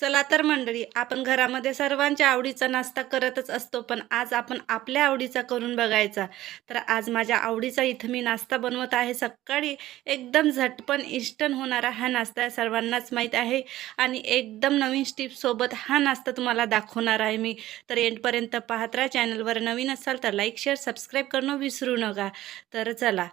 चला तर मंडळी आपण घरामध्ये सर्वांच्या आवडीचा नाश्ता करतच असतो पण आज आपण आपल्या आवडीचा करून बघायचा. तर आज माझ्या आवडीचा इथं मी नाश्ता बनवत आहे. सकाळी एकदम झटपण इष्टन होणारा हा नाश्ता आहे सर्वांनाच माहीत आहे आणि एकदम नवीन स्टीपसोबत हा नाश्ता तुम्हाला दाखवणार आहे मी. तर एंडपर्यंत पाहत राहा. चॅनलवर नवीन असाल तर लाईक शेअर सबस्क्राईब करणं विसरू नका. तर चला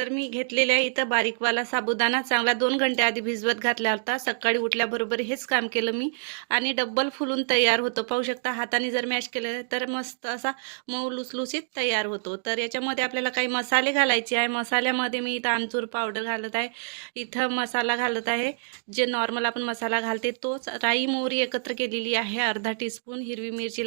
तर मी घेतलेल्या इथं बारीकवाला साबुदाणा चांगला दोन घंटे आधी भिजवत घातला होता. सकाळी उठल्याबरोबर हेच काम केलं मी. आणि डब्बल फुलून तयार होतो. पाहू शकता हाताने जर मॅश केलं तर मस्त असा मऊ लुसलुसीत तयार होतो. तर याच्यामध्ये आपल्याला काही मसाले घालायचे आहे. मसाल्यामध्ये मी इथं आमचूर पावडर घालत आहे. इथं मसाला घालत आहे. जे नॉर्मल आपण मसाला घालते तोच. राई मोहरी एकत्र केलेली आहे. अर्धा टीस्पून. हिरवी मिरची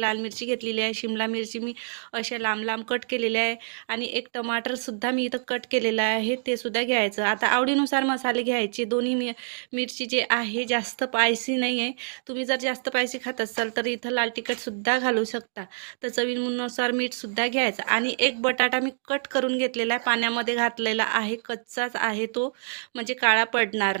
लाल मिरची घेतलेली आहे. शिमला मिरची मी अशा लांब लांब कट केलेले आहे. आणि एक टमाटरसुद्धा मी इथं कट केलेलं आहे ते सुद्धा घ्यायचं. आता आवडीनुसार मसाले घ्यायचे. दोन्ही मि मिरची जे आहे जास्त पायसी नाही आहे. तुम्ही जर जास्त पायसी खात असाल तर इथं लाल तिखटसुद्धा घालू शकता. तर चवीनुसार मीठसुद्धा घ्यायचं. आणि एक बटाटा मी कट करून घेतलेला आहे. पाण्यामध्ये घातलेला आहे. कच्चाच आहे तो. म्हणजे काळा पडणार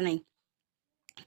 नाही.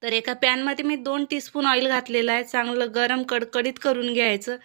तर एका पॅनमध्ये मी दोन टीस्पून ऑइल घातलेलं आहे. चांगलं गरम कडकडीत करून घ्यायचं.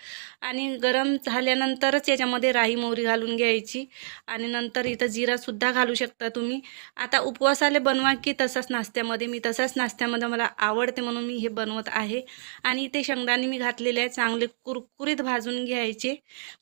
आणि गरम झाल्यानंतरच याच्यामध्ये राई मोहरी घालून घ्यायची. आणि नंतर इथं जिरासुद्धा घालू शकता तुम्ही. आता उपवासाले बनवा की तसाच नाश्त्यामध्ये. मी तसाच नाश्त्यामध्ये मला आवडते म्हणून मी हे बनवत आहे. आणि इथे शेंगदाणे मी घातलेले आहे चांगले कुरकुरीत भाजून घ्यायचे.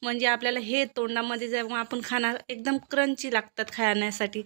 म्हणजे आपल्याला हे तोंडामध्ये जेव्हा आपण खाणार एकदम क्रंची लागतात खाण्यासाठी.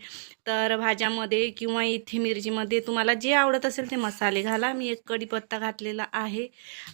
तर भाज्यामध्ये किंवा इथे मिरचीमध्ये तुम्हाला जे आवडत असेल ते मसाले घाला. मी एक कढीपत्ता घातलेला आहे.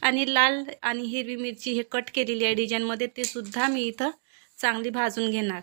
आणि लाल आणि हिरवी मिरची हे कट केलेली आहे डिझाईनमध्ये ते सुद्धा मी इथं चांगली भाजून घेणार.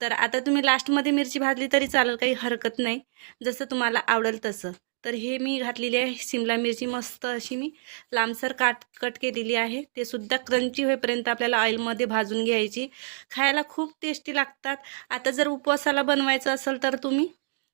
तर आता तुम्ही लास्टमध्ये मिरची भाजली तरी चालेल काही हरकत नाही. जसं तुम्हाला आवडेल तसं. तर हे मी घातलेली आहे शिमला मिरची. मस्त अशी मी लांबसर काट कट केलेली आहे. ते सुद्धा क्रंची होईपर्यंत आपल्याला ऑइलमध्ये भाजून घ्यायची. खायला खूप टेस्टी लागतात. आता जर उपवासाला बनवायचं असेल तर तुम्ही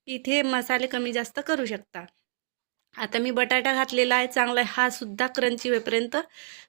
इथे मसाले कमी जास्त करू शकता. आता मी बटाटा घातलेला आहे चांगला आहे. हा सुद्धा क्रंची होईपर्यंत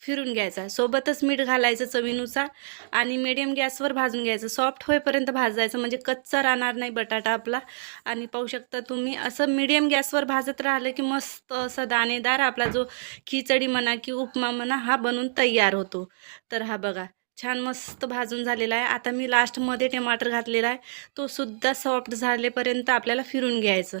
फिरून घ्यायचा सोबतच मीठ घालायचं चवीनुसार आणि मिडियम गॅसवर भाजून घ्यायचं. सॉफ्ट होईपर्यंत भाजायचं म्हणजे कच्चा राहणार नाही बटाटा आपला. आणि पाहू शकता तुम्ही असं मिडियम गॅसवर भाजत राहिलं की मस्त असं दाणेदार आपला जो खिचडी म्हणा की उपमा म्हणा हा बनून तयार होतो. तर हा बघा छान मस्त भाजून झालेला आहे. आता मी लास्टमध्ये टमाटर घातलेला आहे. तो सुद्धा सॉफ्ट झालेपर्यंत आपल्याला फिरून घ्यायचं.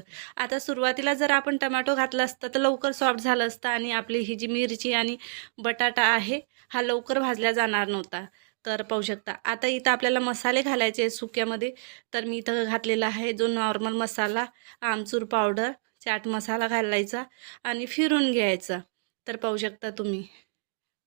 आता सुरुवातीला जर आपण टमॅटो घातला असतं तर लवकर सॉफ्ट झालं असतं आणि आपली ही जी मिरची आणि बटाटा आहे हा लवकर भाजला जाणार नव्हता. तर पाहू शकता. आता इथं आपल्याला मसाले घालायचे सुक्यामध्ये. तर मी इथं घातलेला आहे जो नॉर्मल मसाला आमचूर पावडर चाट मसाला घालायचा आणि फिरून घ्यायचा. तर पाहू शकता तुम्ही.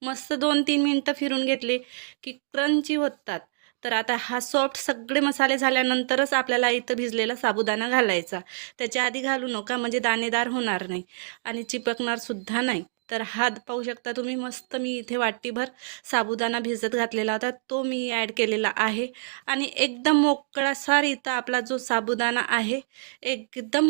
मस्त दोन तीन मिनटं फिरून घेतले की क्रंची होतात. तर आता हा सॉफ्ट सगळे मसाले झाल्यानंतरच आपल्याला इथं भिजलेला साबुदाणा घालायचा. त्याच्या आधी घालू नका म्हणजे दाणेदार होणार नाही आणि चिपकणार सुद्धा नाही. तर हा पाहू शकता तुम्ही मस्त मी इथे वाटीभर साबुदाणा भिजत घातलेला होता. तो मी ॲड केलेला आहे. आणि एकदम मोकळासार इथं आपला जो साबुदाणा आहे एकदम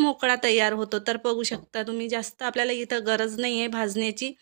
मोकळा तयार होतो. तर बघू शकता तुम्ही जास्त आपल्याला इथं गरज नाही आहे भाजण्याची.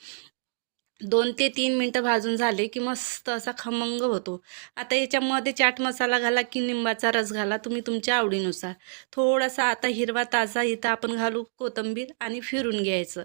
दोन ते तीन मिनटं भाजून झाले की मस्त असा खमंग होतो. आता याच्यामध्ये चाट मसाला घाला की निंबाचा रस घाला तुम्ही तुमच्या आवडीनुसार. थोडासा आता हिरवा ताजा इथं आपण घालू कोथिंबीर आणि फिरून घ्यायचं.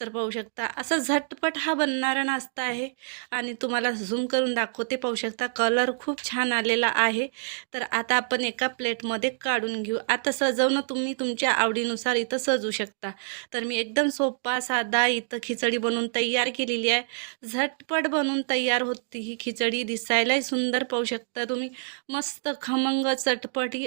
तर पाहू शकता असं झटपट हा बनणारा नाश्ता आहे आणि तुम्हाला झूम करून दाखवते पाहू शकता कलर खूप छान आलेला आहे. तर आता आपण एका प्लेटमध्ये काढून घेऊ. आता सजवणं तुम्ही तुमच्या आवडीनुसार इथं सजू शकता. तर मी एकदम सोपा साधा इथं खिचडी बनवून तयार केलेली आहे. झटपट बनून तयार होती ही खिचडी. दिसायलाही सुंदर पाहू शकता तुम्ही. मस्त खमंग चटपटी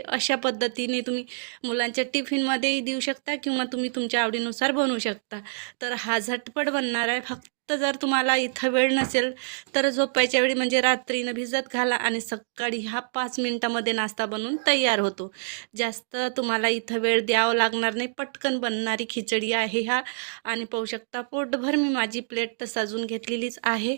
अशा पद्धतीने तुम्ही मुलांच्या टिफिनमध्येही देऊ शकता किंवा तुम्ही तुमच्या आवडीनुसार बनवू शकता. तर हा झटपट बनणार आहे फक्त जर तुम्हाला इथं वेळ नसेल तर झोपायच्या वेळी म्हणजे रात्रीनं भिजत घाला आणि सकाळी हा पाच मिनटामध्ये नाश्ता बनवून तयार होतो. जास्त तुम्हाला इथं वेळ द्यावं लागणार नाही. पटकन बनणारी खिचडी आहे ह्या. आणि पाहू शकता पोटभर मी माझी प्लेट तर सजून घेतलेलीच आहे.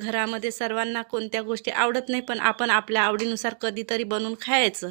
घरामध्ये सर्वांना कोणत्या गोष्टी आवडत नाही पण आपण आपल्या आवडीनुसार कधीतरी बनवून खायचं.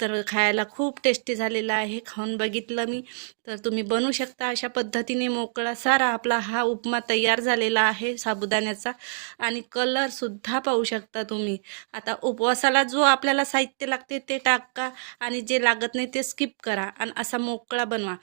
तर खायला खूप टेस्टी झालेला आहे. खाऊन बघितलं मी. तर तुम्ही बनवू शकता अशा पद्धतीने मोकळा सारा आपला हा उपमा तयार झालेला आहे साबुदाण्याचा. आणि कलरसुद्धा पाहू शकता तुम्ही. आता उपवासाला जो आपल्याला साहित्य लागते ते टाका आणि जे लागत नाही ते स्किप करा आणि असा मोकळा बनवा.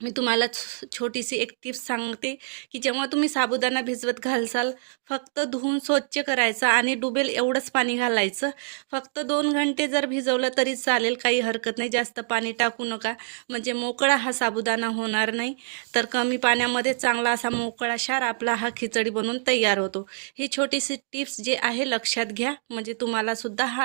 मी तुम्हाला छोटीशी एक टिप्स सांगते, की जेव्हा तुम्ही साबुदाणा भिजवत घालसाल, फक्त धुवून स्वच्छ करायचं आणि डुबेल एवढंच पाणी घालायचं. फक्त दोन घंटे जर भिजवलं तरी चालेल, काही हरकत नाही. जास्त पाणी टाकू नका, म्हणजे मोकळा हा साबुदाणा होणार नाही. तर कमी पाण्यामध्ये चांगला असा मोकळा शार आपला हा खिचडी बनून तयार होतो. ही छोटीशी टिप्स जे आहे लक्षात घ्या, म्हणजे तुम्हालासुद्धा हा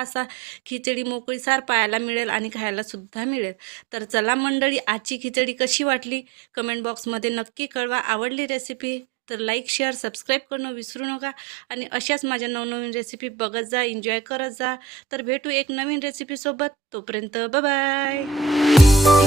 असा खिचडी मोकळीसार पाहायला मिळेल आणि खायलासुद्धा मिळेल. तर चला मंडळी, आजची खिचडी कशी वाटली कमेंट बॉक्समध्ये नक्की कळवा. आवडली रेसिपी तर लाईक, शेअर, सबस्क्राईब करणं विसरू नका आणि अशाच माझ्या नवनवीन रेसिपी बघत जा, एन्जॉय करत जा. तर भेटू एक नवीन रेसिपीसोबत. तोपर्यंत बाय बाय.